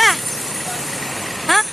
Dah. Hah?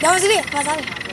Jangan sini, Mas Ali.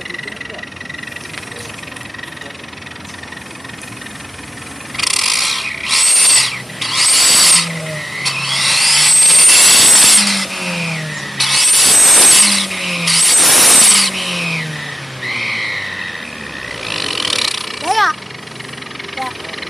对。